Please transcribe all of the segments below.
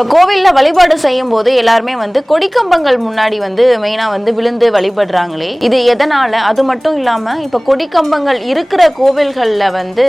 இப்போ கோவிலில் வழிபாடு செய்யும் போது எல்லாருமே வந்து கொடிக்கம்பங்கள் முன்னாடி வந்து மெயினாக வந்து விழுந்து வழிபடுறாங்களே. இது எதனால? அது மட்டும் இல்லாமல் இப்போ கொடிக்கம்பங்கள் இருக்கிற கோவில்களில் வந்து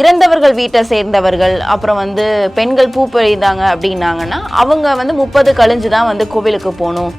இறந்தவர்கள் வீட்டை சேர்ந்தவர்கள் அப்புறம் வந்து பெண்கள் பூ பெய்தாங்க அப்படின்னாங்கன்னா அவங்க வந்து முப்பது கழிஞ்சு தான் வந்து கோவிலுக்கு போகணும்.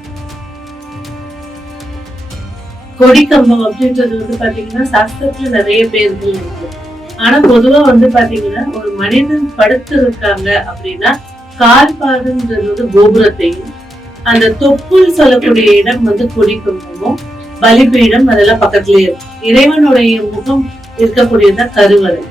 கொடிக்கம்பம் அப்படின்றது வந்து பாத்தீங்கன்னா சாஸ்திரத்துல நிறைய பேர்கள் இருக்கு. ஆனா பொதுவா வந்து பாத்தீங்கன்னா ஒரு மனிதன் படுத்து இருக்காங்க அப்படின்னா கால் பாதம்ன்றது வந்து கோபுரத்தையும் அந்த தொப்புள் சொல்லக்கூடிய இடம் வந்து கொடிக்கம்பமும் பலிபீடம் அதெல்லாம் பக்கத்துலயே இருக்கும். இறைவனுடைய முகம் இருக்கக்கூடியதுதான் கருவறை.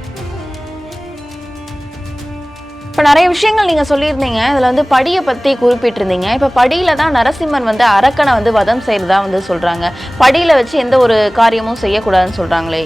இப்போ நிறைய விஷயங்கள் நீங்கள் சொல்லியிருந்தீங்க. இதில் வந்து படியை பற்றி குறிப்பிட்டிருந்தீங்க. இப்போ படியில் தான் நரசிம்மன் வந்து அரக்கனை வந்து வதம் செய்கிறதா வந்து சொல்கிறாங்க படியில் வச்சு எந்த ஒரு காரியமும் செய்யக்கூடாதுன்னு சொல்கிறாங்களே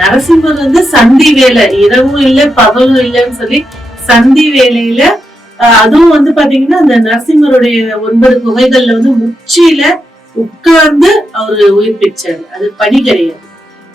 நரசிம்மர் வந்து சந்தி வேலை இரவும் இல்ல பகலும் இல்லைன்னு சொல்லி சந்தி வேலையில அதுவும் வந்து பாத்தீங்கன்னா அந்த நரசிம்மருடைய ஒன்பது குகைகள்ல வந்து உச்சியில உட்கார்ந்து அவரு உயிர் பெற்றாரு அது பணி கிடையாது.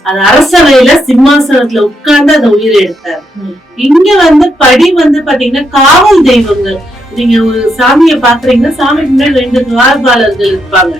அது அரசவையில சிம்மாசனத்துல உட்கார்ந்து அந்த உயிரை எடுத்தாரு. இங்க வந்து படி வந்து பாத்தீங்கன்னா காவல் தெய்வங்கள். நீங்க ஒரு சாமியை பாக்குறீங்கன்னா சாமிக்கு முன்னாடி ரெண்டு துவாரபாலர்கள் இருப்பாங்க.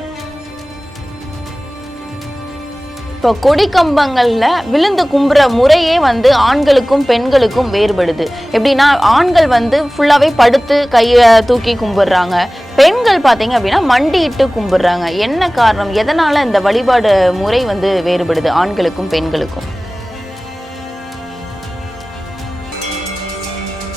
இப்போ கொடி கம்பங்களில் விழுந்து கும்புற முறையே வந்து ஆண்களுக்கும் பெண்களுக்கும் வேறுபடுது. எப்படின்னா ஆண்கள் வந்து ஃபுல்லாகவே படுத்து கையை தூக்கி கும்பிடுறாங்க. பெண்கள் பார்த்தீங்க அப்படின்னா மண்டியிட்டு கும்பிடுறாங்க. என்ன காரணம்? எதனால் இந்த வழிபாடு முறை வந்து வேறுபடுது? ஆண்களுக்கும் பெண்களுக்கும்.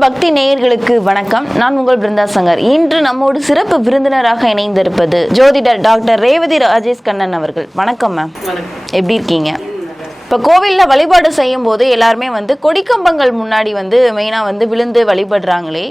தமிழ் பக்தி நேயர்களுக்கு வணக்கம். நான் உங்கள் பிருந்தா சங்கர். இன்று நம்மோடு சிறப்பு விருந்தினராக இணைந்திருப்பது ஜோதிடர் டாக்டர் ரேவதி ராஜேஷ் கண்ணன் அவர்கள். வணக்கம் மேம். எப்படி இருக்கீங்க? இப்போ கோவிலில் வழிபாடு செய்யும் போது எல்லாருமே வந்து கொடிக்கம்பங்கள் முன்னாடி வந்து மெயினாக வந்து விழுந்து வழிபடுறாங்களே.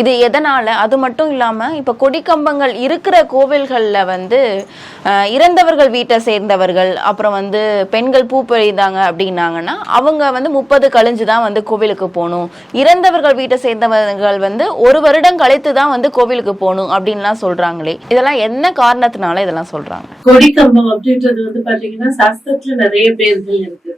இது எதனால்? அது மட்டும் இல்லாமல் இப்போ கொடிக்கம்பங்கள் இருக்கிற கோவில்களில் வந்து இறந்தவர்கள் வீட்டை சேர்ந்தவர்கள் அப்புறம் வந்து பெண்கள் பூ பெய்தாங்க அப்படின்னாங்கன்னா அவங்க வந்து முப்பது கழிஞ்சு தான் வந்து கோவிலுக்கு போகணும். இறந்தவர்கள் வீட்டை சேர்ந்தவர்கள் வந்து ஒரு வருடம் கழித்து தான் வந்து கோவிலுக்கு போகணும் அப்படின்லாம் சொல்கிறாங்களே இதெல்லாம் என்ன காரணத்தினால இதெல்லாம் சொல்கிறாங்க கொடிக்கம்பம் அப்படின்றது வந்து பாத்தீங்கன்னா சாஸ்திரத்துல நிறைய பேர்கள் இருக்கு.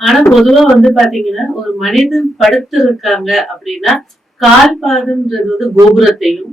ஆனா பொதுவா வந்து பாத்தீங்கன்னா ஒரு மனிதன் படுத்து இருக்காங்க அப்படின்னா கால் பாதம்ன்றது வந்து கோபுரத்தையும்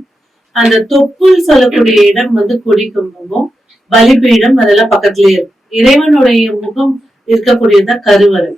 அந்த தொப்புள் சொல்லக்கூடிய இடம் வந்து கொடிக்கம்பமும் பலிபீடம் அதெல்லாம் பக்கத்துலயே இருக்கும் இறைவனுடைய முகம் இருக்கக்கூடியதுதான் கருவறை.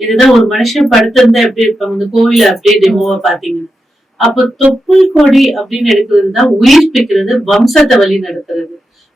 இதுதான் ஒரு மனுஷன் படுத்திருந்தா எப்படி இருப்பாங்க? இந்த கோவில அப்படியே டெமோவை பாத்தீங்கன்னா. அப்ப தொப்புள் கொடி அப்படின்னு எடுக்கிறது தான் உயிர்ப்பிக்கிறது வம்சத்தை வழி நடத்துறது.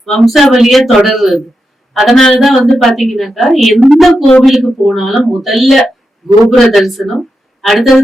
வம்சாவளிய தொடர்றது. அதனாலதான் வந்து பாத்தீங்கன்னாக்கா எந்த கோவிலுக்கு போனாலும் முதல்ல கோபுர தரிசனம் அடுத்தது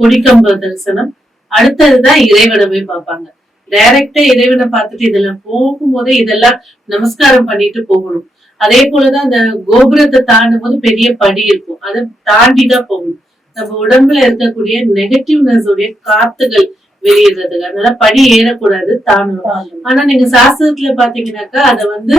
கொடிக்கம்ப தரிசனம் அடுத்ததுதான் இறைவனை போய் பார்ப்பாங்க. டைரக்டா இறைவனை பார்த்துட்டு இதெல்லாம் போகும்போதே இதெல்லாம் நமஸ்காரம் பண்ணிட்டு போகணும். அதே போலதான் அந்த கோபுரத்தை தாண்டும் போது பெரிய படி இருக்கும். அதை தாண்டி தான் போகணும். நம்ம உடம்புல இருக்கக்கூடிய நெகட்டிவ்னஸ் உடைய காத்துகள் வெளியிடுறதுக்கு. அதனால படி ஏறக்கூடாது தாண்டணும் ஆனா நீங்க சாஸ்திரத்துல பாத்தீங்கன்னாக்கா அத வந்து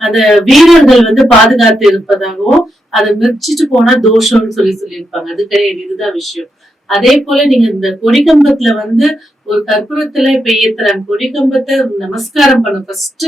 அந்த வீரர்கள் வந்து பாதுகாத்து இருப்பதாகவும் அதை மிர்ச்சிட்டு போனா தோஷம்னு சொல்லி சொல்லியிருப்பாங்க. அது கிடையாது இதுதான் விஷயம். அதே போல நீங்க இந்த கொடிக்கம்பத்துல வந்து ஒரு கற்பூரத்துல இப்ப ஏத்துறாங்க கொடிக்கம்பத்தை நமஸ்காரம் பண்ண. ஃபர்ஸ்ட்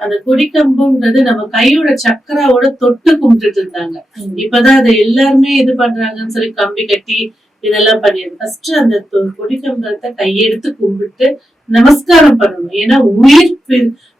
அந்த கொடிக்கம்பம்ன்றது நம்ம கையோட சக்கராவோட தொட்டு கும்பிட்டுட்டு இருந்தாங்க இப்பதான் அதை எல்லாருமே இது பண்றாங்கன்னு சொல்லி கம்பி கட்டி இதெல்லாம் பண்ணிடுது ஃபர்ஸ்ட் அந்த தொ- கொடிக்கம்பத்தை கையெடுத்து கும்பிட்டு நமஸ்காரம் பண்ணணும். ஏன்னா உயிர்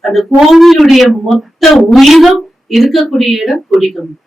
அந்த கோவிலுடைய மொத்த உயிரும் இருக்கக்கூடிய இடம் கொடிக்கம்பம்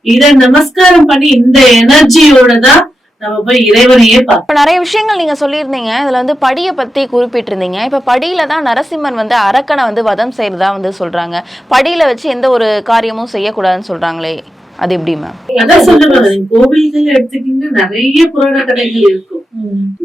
இத நமஸ்காரம் பண்ணி இந்த எனர்ஜியோட தான் நம்ம போய் இறைவனையே பார்க்கணும். நிறைய விஷயங்கள் நீங்க சொல்லியிருந்தீங்க. இதுல வந்து படியை பத்தி குறிப்பிட்டிருந்தீங்க. இப்ப படியில தான் நரசிம்மன் வந்து அரக்கனை வந்து வதம் செய்யறதா வந்து சொல்றாங்க. படியில வச்சு எந்த ஒரு காரியமும் செய்யக்கூடாதுன்னு சொல்றாங்களே. அது எப்படி மேம் அதான் சொல்லுவாங்க கோவில்கள் எடுத்துக்கிட்டீங்கன்னா நிறைய புராண கதைகள் இருக்கும்.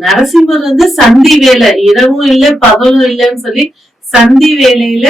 நரசிம்மர் வந்து சந்தி வேலை இரவும் இல்ல பகலும் இல்லைன்னு சொல்லி சந்தி வேலையில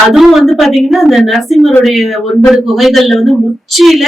அதுவும் வந்து பாத்தீங்கன்னா அந்த நரசிம்மருடைய ஒன்பது குகைகள்ல வந்து உச்சியில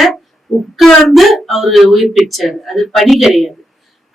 உட்கார்ந்து அவரு உயிர் பெற்றாரு அது பணி கிடையாது.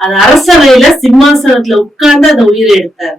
அது அரசவையில சிம்மாசனத்துல உட்கார்ந்து அந்த உயிரை எடுத்தாரு.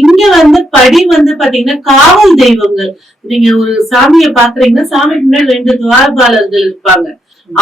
இங்க வந்து படி வந்து பாத்தீங்கன்னா காவல் தெய்வங்கள். நீங்க ஒரு சாமியை பாக்குறீங்கன்னா சாமிக்கு முன்னாடி ரெண்டு துவாரபாலர்கள் இருப்பாங்க.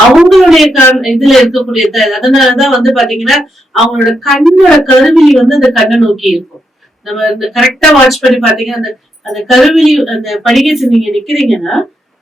அவங்களுடைய இதுல இருக்கக்கூடிய அதனாலதான் வந்து பாத்தீங்கன்னா அவங்களோட கண்ணோட கருவிழி வந்து அந்த கண்ணை நோக்கி இருக்கும். நம்ம இந்த கரெக்டா வாட்ச் பண்ணி பாத்தீங்கன்னா அந்த அந்த கருவிழி அந்த படிக்கட்டு நீங்க நிக்கிறீங்கன்னா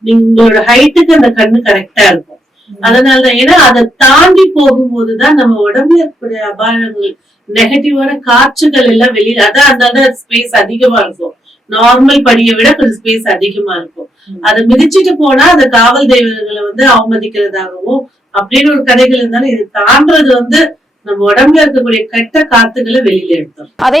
நீங்க உங்களோட ஹைட்டுக்கு அந்த கண்ணு கரெக்டா இருக்கும். அதனாலதான். ஏன்னா அதை தாண்டி போகும்போதுதான் நம்ம உடம்புல இருக்கக்கூடிய அபாயங்கள் நெகட்டிவான காற்றுகள் எல்லாம் வெளியில அதான் அந்த ஸ்பேஸ் அதிகமா இருக்கும். நார்மல் படியை விட கொஞ்சம் ஸ்பேஸ் அதிகமா இருக்கும். அதை மிதிச்சிட்டு போனா அந்த காவல் தெய்வங்களை வந்து அவமதிக்கிறதாகவும் அப்படின்னு ஒரு கதைகள் இருந்தாலும் இது தாண்டது வந்து நம்ம உடம்புல இருக்கக்கூடிய கெட்ட காத்துக்களை வெளியில எடுத்தோம் அதே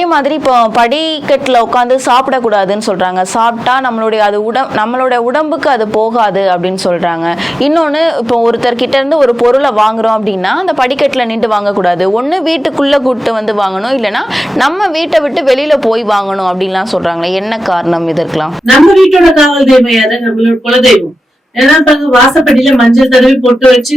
மாதிரி இப்போ படிக்கட்டில் உட்காந்து சாப்பிடக்கூடாதுன்னு சொல்றாங்க. சாப்பிட்டா நம்மளுடைய அது உடம் நம்மளோட உடம்புக்கு அது போகாது அப்படின்னு சொல்றாங்க. இன்னொன்று இப்போ ஒருத்தர் கிட்ட இருந்து ஒரு பொருளை வாங்குறோம் அப்படின்னா அந்த படிக்கட்டில் நின்று வாங்கக்கூடாது. ஒன்று வீட்டுக்குள்ள கூட்டு வந்து வாங்கணும் இல்லைன்னா நம்ம வீட்டை விட்டு வெளியில போய் வாங்கணும் அப்படின்லாம் சொல்றாங்களே என்ன காரணம் இதற்கெல்லாம்? நம்ம வீட்டோட காவல் தெய்வம் யாரு? நம்மளோட குலதெய்வம். ஏன்னா வாசப்படியில மஞ்சள் தடவி பொட்டு வச்சு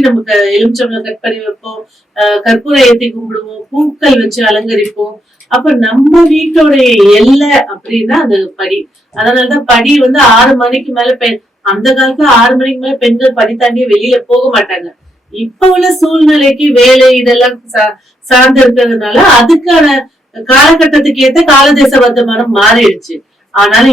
நமக்கு எலுமிச்சம்பளம் கட் பண்ணி வைப்போம். ஆஹ் கற்பூரம் ஏத்தி கும்பிடுவோம். பூக்கள் வச்சு அலங்கரிப்போம். அப்ப நம்ம வீட்டோடைய எல்லை அப்படின்னா அது படி. அதனாலதான் படி வந்து ஆறு மணிக்கு மேல பெண் அந்த காலத்துல ஆறு மணிக்கு மேல பெண்கள் படி தாண்டி வெளியில போக மாட்டாங்க. இப்ப உள்ள சூழ்நிலைக்கு வேலை இதெல்லாம் சா- சார்ந்து இருக்கிறதுனால அதுக்கான காலகட்டத்துக்கு ஏத்த காலதேச வர்த்தமானம் மாறிடுச்சு. ஆனாலும்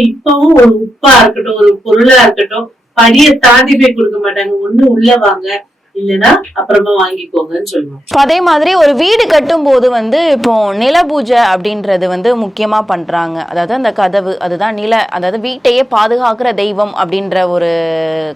இப்பவும் ஒரு உப்பா இருக்கட்டும் ஒரு பொருளா இருக்கட்டும் படியை தாண்டி போய் கொடுக்க மாட்டாங்க. ஒண்ணு உள்ள வாங்க. இல்லைன்னா அப்புறமா வாங்கிக்கோங்கன்னு அதே மாதிரி ஒரு வீடு கட்டும்போது வந்து இப்போ நில பூஜை அப்படின்றது வந்து முக்கியமா பண்றாங்க. அதாவது அந்த கதவு அதுதான் நில அதாவது வீட்டையே பாதுகாக்கிற தெய்வம் அப்படின்ற ஒரு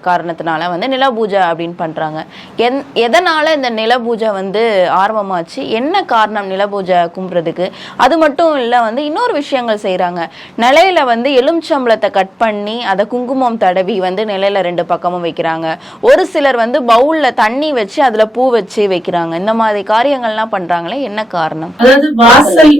காரணத்தினால வந்து நில பூஜை அப்படின்னு பண்றாங்க. என் எதனால இந்த நில பூஜை வந்து ஆர்வமாச்சு? என்ன காரணம் நில பூஜை கும்பிட்றதுக்கு அது மட்டும் இல்லை வந்து இன்னொரு விஷயங்கள் செய்யறாங்க நிலையில வந்து எலுமிச்சம்பளத்தை கட் பண்ணி அதை குங்குமம் தடவி வந்து நிலையில ரெண்டு பக்கமும் வைக்கிறாங்க. ஒரு சிலர் வந்து பவுல்ல தண்ணி வச்சு அதுல பூ வச்சு வைக்கிறாங்க. இந்த மாதிரி காரியங்கள்லாம் பண்றாங்களே என்ன காரணம்? அதாவது வாசல்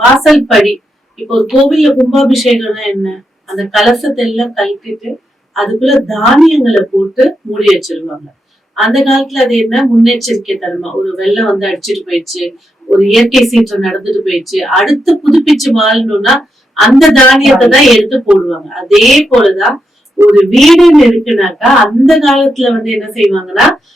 வாசல் படி. இப்போ ஒரு கோவில்ல கும்பாபிஷேகம்னா என்ன? அந்த கலசத்தை எல்லாம் கழட்டிட்டு அதுக்குள்ள தானியங்களை போட்டு மூடி வச்சிருவாங்க. அந்த காலத்துல அது என்ன? முன்னெச்சரிக்கை தன்மை. ஒரு வெள்ளம் வந்து அடிச்சிட்டு போயிடுச்சு. ஒரு இயற்கை சீற்றம் நடந்துட்டு போயிடுச்சு. அடுத்து புதுப்பிச்சு வாழணும்னா அந்த தானியத்தை தான் எடுத்து போடுவாங்க. அதே போலதான் ஒரு வீடுன்னு இருக்குனாக்கா அந்த காலத்துல வந்து என்ன செய்வாங்கன்னா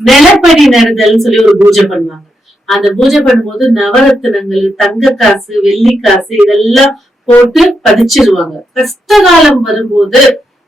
நிலப்படி நடுதல் சொல்லி ஒரு பூஜை பண்ணுவாங்க. அந்த பூஜை பண்ணும்போது நவரத்தினங்கள் தங்க காசு வெள்ளி காசு இதெல்லாம் போட்டு பதிச்சிருவாங்க. கஷ்ட காலம் வரும்போது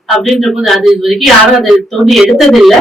அப்படின்ற போது அது இது வரைக்கும் யாரும் அதை தோண்டி எடுத்ததில்ல.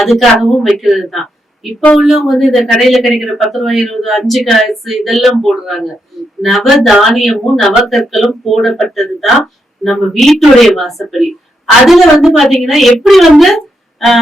அதுக்காகவும் வைக்கிறது தான் இப்ப உள்ளவங்க வந்து இந்த கடையில கிடைக்கிற பத்து ரூபாய் இருபது அஞ்சு காசு இதெல்லாம் போடுறாங்க. நவ தானியமும் நவக்கற்களும் போடப்பட்டதுதான் நம்ம வீட்டுடைய வாசப்படி. அதுல வந்து பாத்தீங்கன்னா எப்படி வந்து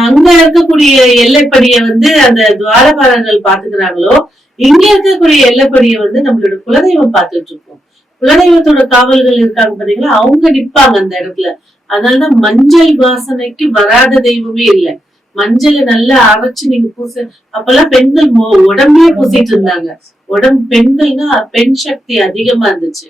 அங்க இருக்கக்கூடிய எல்லைப்படியை வந்து அந்த துவாரபாலர்கள் பாத்துக்கிறாங்களோ இங்க இருக்கக்கூடிய எல்லைப்படியை வந்து நம்மளோட குலதெய்வம் பார்த்துட்டு இருக்கோம் குலதெய்வத்தோட காவல்கள் இருக்காங்க பாத்தீங்களா? அவங்க நிப்பாங்க அந்த இடத்துல. அதனாலதான் மஞ்சள் வாசனைக்கு வராத தெய்வமே இல்லை. மஞ்சளை நல்லா அரைச்சு நீங்க பூச அப்பெல்லாம் பெண்கள் உடம்பே பூசிட்டு இருந்தாங்க. உடம்பு பெண்கள்னா பெண் சக்தி அதிகமா இருந்துச்சு.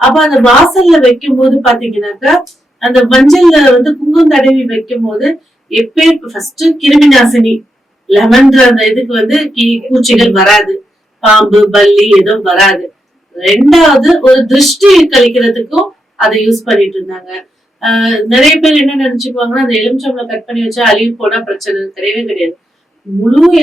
அப்ப அந்த வாசல்ல வைக்கும் போது பாத்தீங்கன்னாக்கா அந்த மஞ்சள்ல வந்து குங்குமம் தடவி வைக்கும் போது எப்பயும் ஃபர்ஸ்ட் கிருமி நாசினி லெமன்ற அந்த இதுக்கு வந்து கீ- பூச்சிகள் வராது. பாம்பு பல்லி எதுவும் வராது. ரெண்டாவது ஒரு திருஷ்டி கழிக்கிறதுக்கும் அதை யூஸ் பண்ணிட்டு இருந்தாங்க. ஆஹ் நிறைய பேர் என்ன நினைச்சுக்குவாங்கன்னா அந்த எலுமிச்சம்பளம் கட் பண்ணி வச்சா அழிவு போனா பிரச்சனை கிடையவே கிடையாது. முழு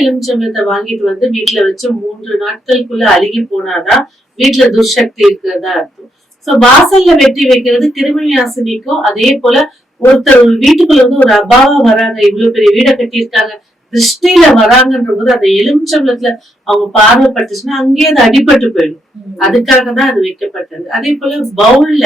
எலுமிச்சம்பளத்தை வாங்கிட்டு வந்து வீட்டுல வச்சு மூன்று நாட்களுக்குள்ள அழுகி போனாதான் வீட்டுல துர்சக்தி இருக்கிறதா அர்த்தம். சோ வாசல்ல வெட்டி வைக்கிறது கிருமி நாசினிக்கும் அதே போல ஒருத்தர் ஒரு வீட்டுக்குள்ள வந்து ஒரு அபாவம் வராங்க இவ்வளவு பெரிய வீடை கட்டியிருக்காங்க திருஷ்டியில வராங்கன்ற போது அந்த எலுமிச்சம்பளத்துல அவங்க பார்வைப்பட்டுச்சுன்னா அங்கேயே அது அடிபட்டு போயிடும். அதுக்காக தான் அது வைக்கப்பட்டது. அதே போல பவுல்ல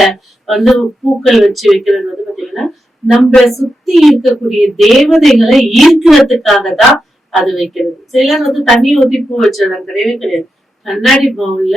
வந்து பூக்கள் வச்சு வைக்கிறது வந்து பாத்தீங்கன்னா நம்ம சுத்தி இருக்கக்கூடிய தேவதைகளை ஈர்க்கிறதுக்காக தான் அது வைக்கிறது. சிலர் வந்து தண்ணி ஊத்தி பூ வச்சதா கிடையவே கிடையாது. கண்ணாடி பவுல்ல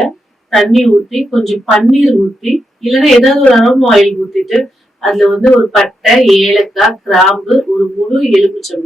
தண்ணி ஊற்றி கொஞ்சம் பன்னீர் ஊற்றி இல்லைன்னா ஏதாவது ஒரு அரோமா ஆயில் ஊற்றிட்டு அதுல வந்து ஒரு பட்டை ஏலக்காய் கிராம்பு ஒரு முழு எலுமிச்சம்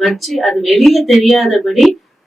வச்சு அது வெளியில தெரியாதபடி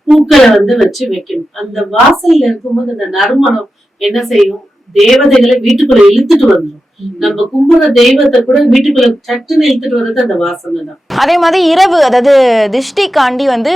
பூக்களை வந்து வச்சு வைக்கணும். அந்த வாசல்ல இருக்கும்போது அந்த நறுமணம் என்ன செய்யும்? தேவதைகளை வீட்டுக்குள்ள இழுத்துட்டு வந்துடும் நம்ம கும்பிடுற தெய்வத்தை கூட வீட்டுக்குள்ள சட்டுன்னு இழுத்துட்டு வர்றது அந்த வாசனை தான். அதே மாதிரி இரவு அதாவது திஷ்டி காண்டி வந்து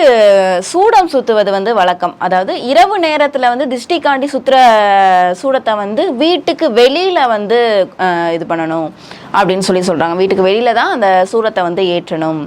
சூடம் சுத்துவது வந்து வழக்கம். அதாவது இரவு நேரத்துல வந்து திஷ்டி காண்டி சுத்துற சூடத்தை வந்து வீட்டுக்கு வெளியில வந்து இது பண்ணணும் அப்படின்னு சொல்லி சொல்றாங்க. வீட்டுக்கு வெளியில தான் அந்த சூடத்தை வந்து ஏற்றணும்.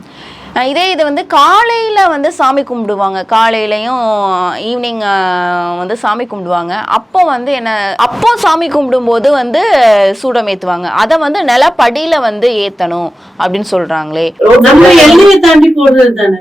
இதே இது வந்து காலையில வந்து சாமி கும்பிடுவாங்க. காலையிலயும் ஈவினிங் வந்து சாமி கும்பிடுவாங்க. அப்போ வந்து என்ன அப்போ சாமி கும்பிடும்போது வந்து சூடம் ஏத்துவாங்க அதை வந்து நிலப்படியில வந்து ஏத்தணும் அப்படின்னு சொல்றாங்களே. நம்ம எல்லையை தாண்டி போடுறது தானே.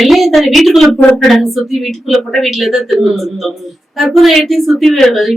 எல்லையை தாண்டி வீட்டுக்குள்ள போடக்கூடாது சுத்தி வீட்டுக்குள்ள போட்டா வீட்டுல தான் திரும்ப சுத்தம். கற்பூரம் ஏற்றி சுத்தி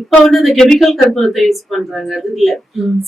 இப்ப வந்து இந்த கெமிக்கல் கற்பூரத்தை யூஸ் பண்றாங்க. அது இல்ல.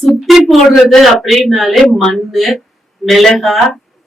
சுத்தி போடுறது அப்படின்னாலே மண்ணு மிளகா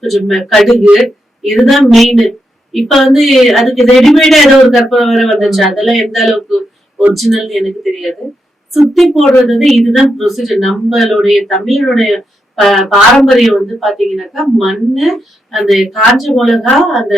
கொஞ்சம் கடுகு இதுதான் மெயின் இப்ப வந்து அதுக்கு ரெடிமேடா ஏதோ ஒரு கற்பனை வேற வந்துச்சு. அதெல்லாம் எந்த அளவுக்கு ஒரிஜினல் எனக்கு தெரியாது. சுத்தி போடுறது வந்து இதுதான் ப்ரொசீஜர் நம்மளுடைய தமிழனுடைய ப- பாரம்பரியம் வந்து பாத்தீங்கன்னாக்கா மண்ணு அந்த காஞ்ச மிளகா அந்த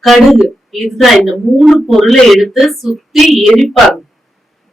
கடுகு. இதுதான் இந்த மூணு பொருளை எடுத்து சுத்தி எரிப்பாங்க.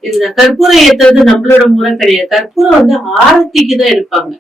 இதுல கற்பூரம் ஏத்துறது நம்மளோட முறை கிடையாது. கற்பூரம் வந்து ஆரத்திக்கு தான் எடுப்பாங்க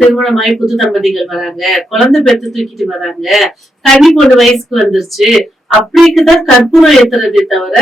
திருமணமாயி புது தம்பதிகள் வராங்க குழந்தை பெத்து தூக்கிட்டு வராங்க கன்னி பொண்ணு வயசுக்கு வந்துருச்சு அப்படிக்கு தான் கற்பூரம் ஏத்துறதே தவிர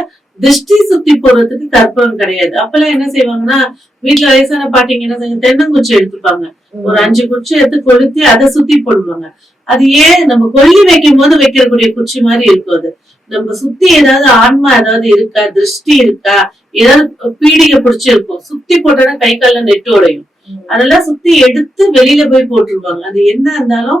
திருஷ்டி சுத்தி போடுறதுக்கு கற்பூரம் கிடையாது. அப்பெல்லாம் என்ன செய்வாங்கன்னா வீட்டுல வயசான பாட்டிங்க என்ன செய்வாங்க தென்னங்குச்சி எடுத்துப்பாங்க. ஒரு அஞ்சு குச்சி எடுத்து கொளுத்தி அதை சுத்தி போடுவாங்க. அது ஏன் நம்ம கொல்லி வைக்கும் போது வைக்கக்கூடிய குச்சி மாதிரி இருக்கும் அது. நம்ம சுத்தி ஏதாவது ஆன்மா ஏதாவது இருக்கா திருஷ்டி இருக்கா ஏதாவது பீடிகை பிடிச்சி இருக்கும் சுத்தி போட்டோன்னா கை கால்ல நெட்டு உடையும். அதெல்லாம் சுத்தி எடுத்து வெளியில போய் போட்டுருவாங்க அது என்ன இருந்தாலும்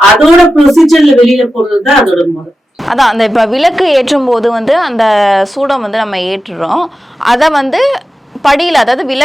அதோட ப்ரொசீஜர்ல வெளியில போடுறதுதான் அதோட முறை. அதான் அந்த இப்போ விளக்கு ஏற்றும் போது வந்து அந்த சூடம் வந்து நம்ம ஏற்றுறோம். அதை வந்து படியில் அதாவது வில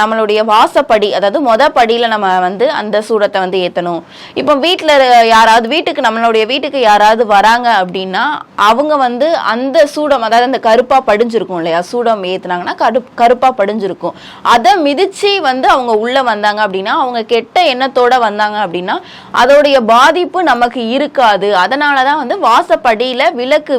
நம்மளுடைய வாசப்படி அதாவது மொத படியில் நம்ம வந்து அந்த சூடத்தை வந்து ஏற்றணும் இப்போ வீட்டில் யாராவது வீட்டுக்கு நம்மளுடைய வீட்டுக்கு யாராவது வராங்க அப்படின்னா அவங்க வந்து அந்த சூடம் அதாவது அந்த கருப்பாக படிஞ்சிருக்கும் இல்லையா? சூடம் ஏற்றுனாங்கன்னா கரு கருப்பாக படிஞ்சிருக்கும். அதை மிதிச்சு வந்து அவங்க உள்ளே வந்தாங்க அப்படின்னா அவங்க கெட்ட எண்ணத்தோடு வந்தாங்க அப்படின்னா அதோடைய பாதிப்பு நமக்கு இருக்காது. அதனால தான் வந்து வாசப்படியில் விளக்கு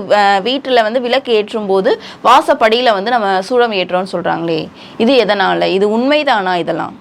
வீட்டில் வந்து விளக்கு ஏற்றும் போது வாசப்படியில் வந்து நம்ம சூடம் ஏற்றோம்னு சொல்கிறாங்களே இது எதனால? இது உண்மைதானா இதெல்லாம்?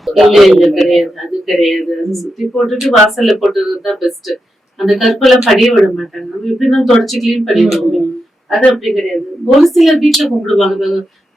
அது கிடையாது அது சுத்தி போட்டுட்டு வாசல்ல போட்டுறது தான் பெஸ்ட் அந்த கற்பெல்லாம் படிய விட மாட்டாங்க. நம்ம எப்படின்னா தொடச்சு கிளீன் பண்ணிடுவோம் அது அப்படி கிடையாது. ஒரு சிலர் வீட்டுல கும்பிடுவாங்க.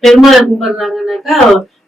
பெருமாளை கும்பிடுறாங்கன்னாக்கா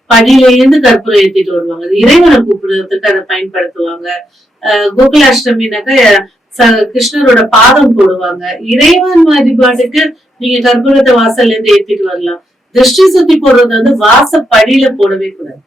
படியில இருந்து கற்பூரம் ஏத்திட்டு வருவாங்க. இறைவனை கூப்பிடுறதுக்கு அதை பயன்படுத்துவாங்க. கோகுலாஷ்டமினாக்கா கிருஷ்ணரோட பாதம் போடுவாங்க. இறைவன் வழிபாட்டுக்கு நீங்க கற்பூரத்தை வாசல்ல இருந்து ஏத்திட்டு வரலாம். திருஷ்டி சுத்தி போடுறது வந்து வாசப்படியில போடவே கூடாது.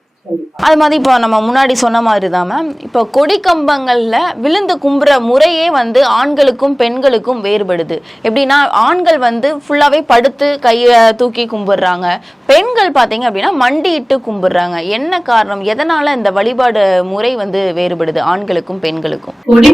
அது மாதிரி இப்போ நம்ம முன்னாடி சொன்ன மாதிரி தான் மேம் இப்போ கொடி கம்பங்கள்ல விழுந்து கும்புற முறையே வந்து ஆண்களுக்கும் பெண்களுக்கும் வேறுபடுது. எப்படின்னா ஆண்கள் வந்து ஃபுல்லாவே படுத்து கையை தூக்கி கும்பிடுறாங்க. பெண்கள் பார்த்தீங்க அப்படின்னா மண்டியிட்டு கும்பிடுறாங்க. என்ன காரணம்? எதனால இந்த வழிபாடு முறை வந்து வேறுபடுது ஆண்களுக்கும் பெண்களுக்கும்? கொடி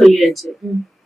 சொல்லியாச்சு.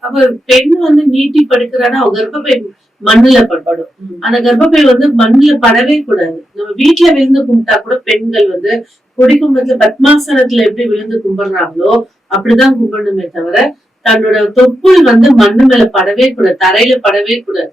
அப்ப பெண் வந்து நீட்டி படுக்கிறான்னா கர்ப்பப்பை மண்ணுல படும் அந்த கர்ப்பப்பை வந்து மண்ணுல படவே கூடாது. நம்ம வீட்டுல விழுந்து கும்பிட்டா கூட பெண்கள் வந்து கொடி கும்பத்துல பத்மாசனத்துல எப்படி விழுந்து கும்பிடுறாங்களோ அப்படிதான் கும்பிடணுமே தவிர தன்னோட தொப்புள் வந்து மண்ணு மேல படவே கூடாது. தரையில படவே கூடாது.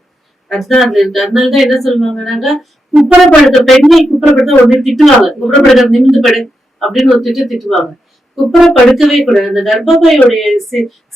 அதுதான் அதுல இருக்கு. அதனாலதான் என்ன சொல்லுவாங்கன்னாக்கா குப்புறப்படுத்த பெண்கள் குப்புறப்படுத்த உடனே திட்டுவாங்க. குப்புறப்படுத்த நிமிந்து படு அப்படின்னு ஒரு திட்டு திட்டுவாங்க. குப்புற படுக்கவே கூடாது. அந்த கர்ப்பப்பையுடைய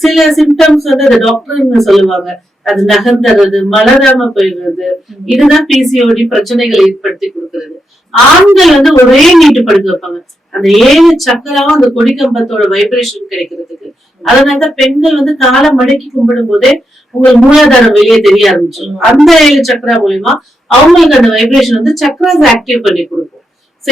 சில சிம்டம்ஸ் வந்து அந்த டாக்டருங்க சொல்லுவாங்க. அது நகர்ந்துறது மலராம போயிடுறது. இதுதான் பிசிஓடி பிரச்சனைகளை ஏற்படுத்தி கொடுக்கிறது. ஆண்கள் வந்து ஒரே நீட்டு படுக்க வைப்பாங்க. அந்த ஏழு சக்கராவும் அந்த கொடிக்கம்பத்தோட வைப்ரேஷன் கிடைக்கிறதுக்கு. அதனாலதான் பெண்கள் வந்து காலை மடக்கி கும்பிடும் போதே உங்களுக்கு மூலாதாரம் வெளியே தெரிய ஆரம்பிச்சிடும் அந்த ஏழு சக்கரா மூலியமா அவங்களுக்கு அந்த வைப்ரேஷன் வந்து சக்கராஸ் ஆக்டிவ் பண்ணி கொடுக்கும். சோ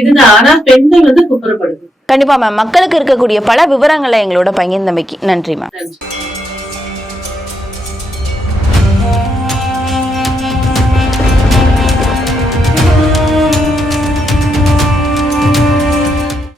இதுதான். ஆனா பெண்கள் வந்து குப்புறப்படுது கண்டிப்பா மேம் மக்களுக்கு இருக்கக்கூடிய பல விவரங்களை எங்களோட பகிர்ந்தமைக்கு நன்றி மேம்